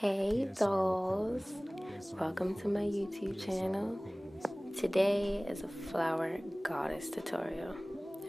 Hey dolls, welcome to my YouTube channel. Today is a flower goddess tutorial.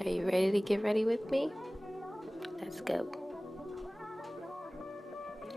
Are you ready to get ready with me? Let's go.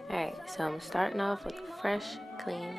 Alright, so I'm starting off with a fresh, clean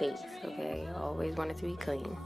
face, okay? I always want it to be clean.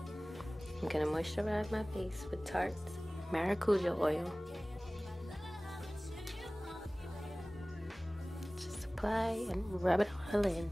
I'm gonna moisturize my face with Tarte's Maracuja oil. Apply and rub it all in.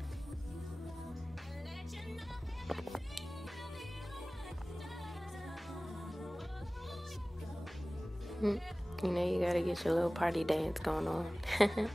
Hmm, you know you gotta get your little party dance going on.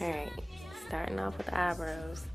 Alright, starting off with eyebrows.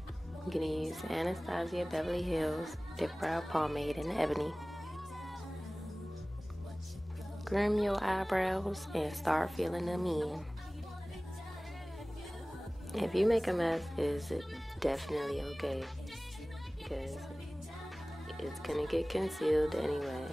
I'm gonna use Anastasia Beverly Hills Dip Brow Pomade in Ebony. Groom your eyebrows and start filling them in. If you make a mess, it's definitely okay because it's gonna get concealed anyway.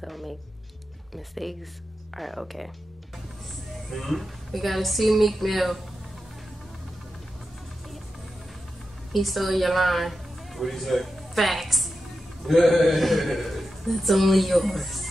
So make mistakes are okay. We gotta see Meek Mill. He stole your line. What do you say? Facts. That's only yours.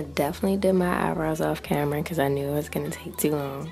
I definitely did my eyebrows off camera because I knew it was going to take too long.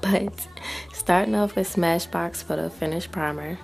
But starting off with Smashbox Photo Finish Primer.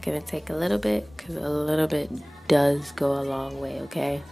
Gonna take a little bit because a little bit does go a long way, okay?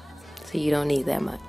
So you don't need that much.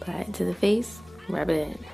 Apply it to the face, rub it in.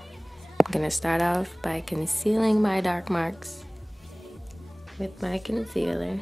I'm gonna start off by concealing my dark marks with my concealer.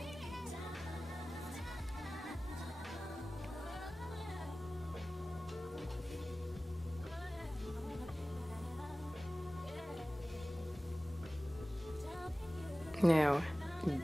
Now,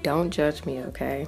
don't judge me, okay?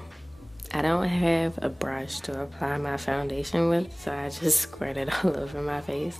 I don't have a brush to apply my foundation with, so I just squirt it all over my face.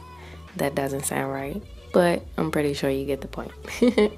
That doesn't sound right, but I'm pretty sure you get the point.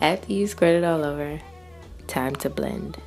After you squirt it all over, time to blend.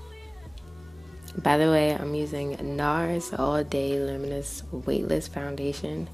By the way, I'm using NARS All Day Luminous Weightless Foundation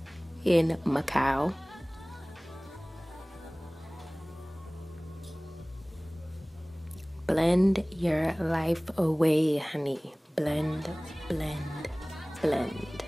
in Macao. Blend your life away, honey. Blend, blend, blend.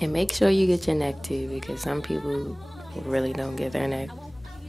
And make sure you get your neck too, because some people really don't get their neck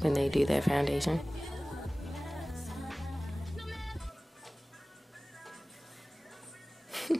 when they do their foundation.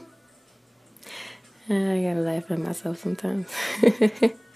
I gotta laugh at myself sometimes.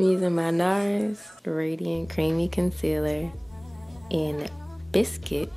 I'm using my NARS Radiant Creamy Concealer in Biscuit.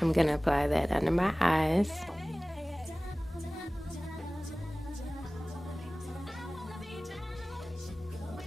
I'm gonna apply that under my eyes.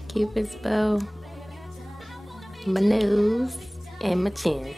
Cupid's bow, my nose, and my chin.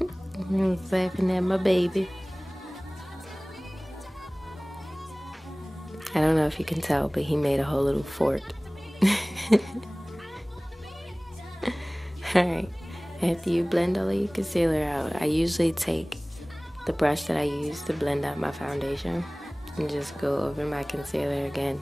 I'm laughing at my baby. I don't know if you can tell, but he made a whole little fort. Alright, after you blend all of your concealer out, I usually take the brush that I use to blend out my foundation and just go over my concealer again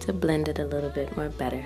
to blend it a little bit more better.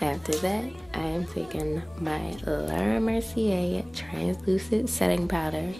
After that, I am taking my Laura Mercier translucent setting powder.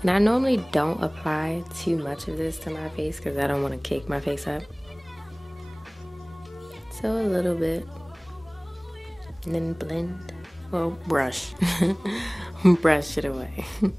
And I normally don't apply too much of this to my face because I don't want to cake my face up. So a little bit. And then blend. Well, brush. brush it away.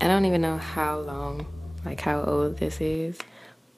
I don't even know how long like how old this is.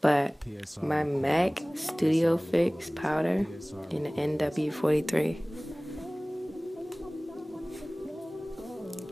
But my MAC Studio Fix powder in the NW43.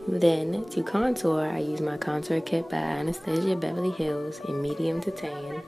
Then to contour, I use my contour kit by Anastasia Beverly Hills in medium to tan.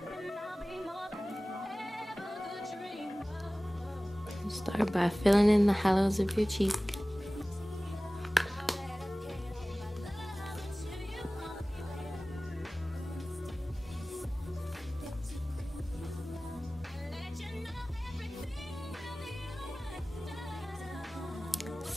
Start by filling in the hollows of your cheek.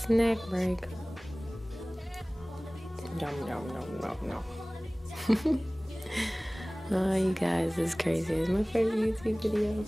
Snack break. Yum, yum, yum, yum, yum. oh, you guys, this is crazy. It's my first YouTube video.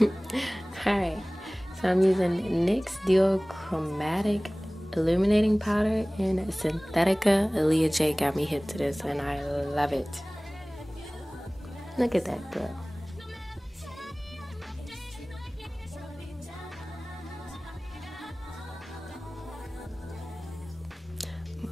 Alright, so I'm using NYX Duo Chromatic Illuminating Powder in Synthetica. Aaliyah J got me hip to this and I love it. Look at that glow.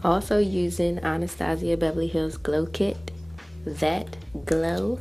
Also using Anastasia Beverly Hills Glow Kit. That Glow.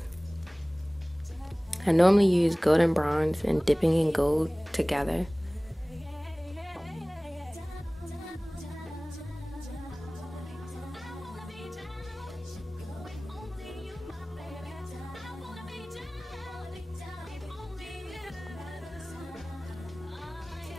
I normally use golden bronze and dripping in gold together.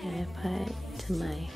I apply to my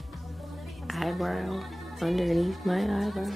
eyebrow underneath my eyebrow.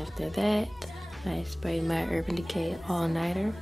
After that, I spray my Urban Decay All-Nighter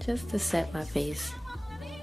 just to set my face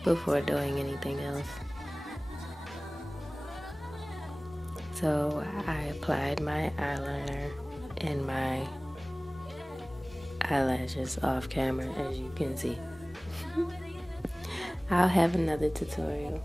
before doing anything else. So I applied my eyeliner and my eyelashes off camera as you can see. I'll have another tutorial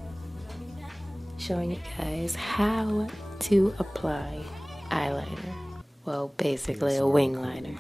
showing you guys how to apply eyeliner. Well, basically a wing liner.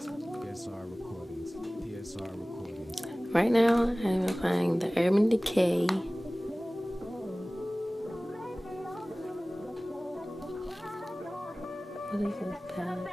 Right now, I'm applying the Urban Decay What is this palette?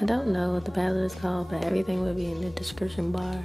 I don't know what the palette is called, but everything will be in the description bar.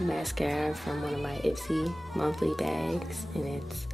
mascara from one of my Ipsy monthly bags, and it's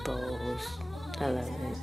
Bowls. I love it.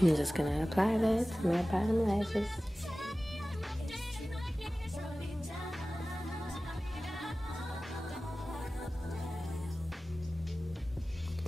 I'm just gonna apply that to my bottom lashes.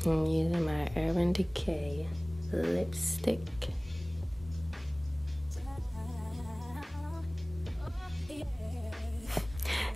I'm using my Urban Decay lipstick.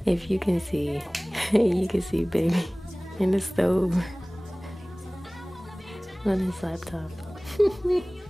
If you can see, you can see baby in the stove. On his laptop.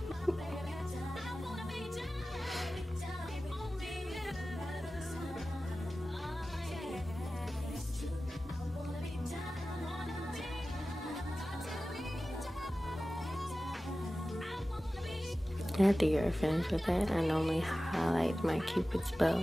After you're finished with that, I normally highlight my cupid's bow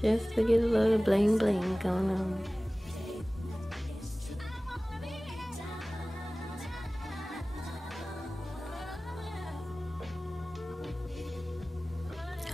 just to get a little bling bling going on.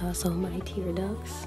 Also my tear ducts.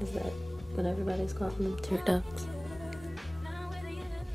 Is that what everybody's calling them? Tear ducts.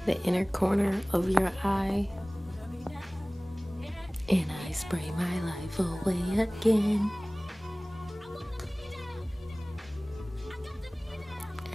The inner corner of your eye and I spray my life away again.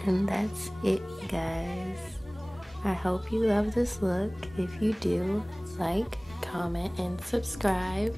And that's it, guys. I hope you love this look. If you do, like, comment, and subscribe.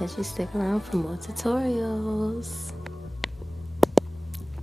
That you stick around for more tutorials.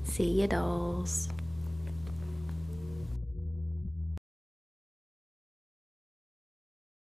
See you dolls.